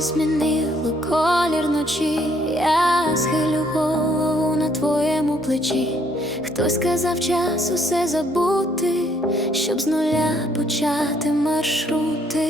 змінило колір ночі, я схилю голову на твоєму плечі. Хтось сказав час усе забути, щоб з нуля почати маршрути.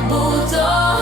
Забуто,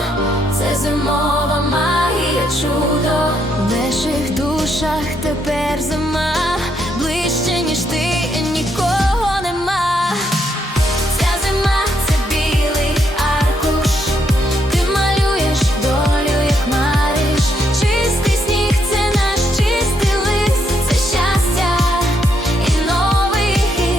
це зимова магія чудо. В наших душах тепер зима,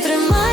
тримай.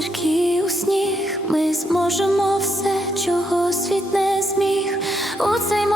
зірки у сніг, ми зможемо все, чого світ не зміг. У цей